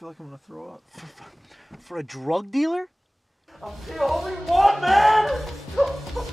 feel like I'm gonna throw up. For a drug dealer? I'm the only one, man!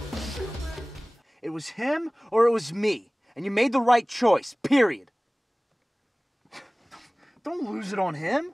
It was him or it was me. And you made the right choice, period. Don't lose it on him.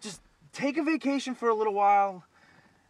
Just take a vacation for a little while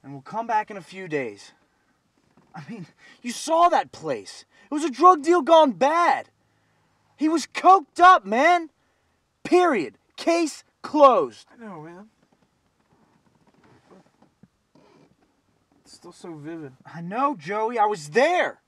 and we'll come back in a few days. I mean, you saw that place. It was a drug deal gone bad. He was coked up, man. Period. Case closed. I know, man. It's still so vivid. I know, Joey. I was there.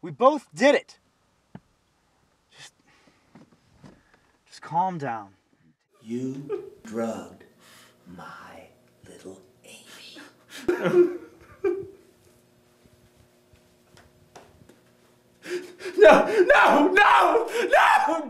We both did it. Just, just calm down. You drugged my little Amy. No, no, no, no!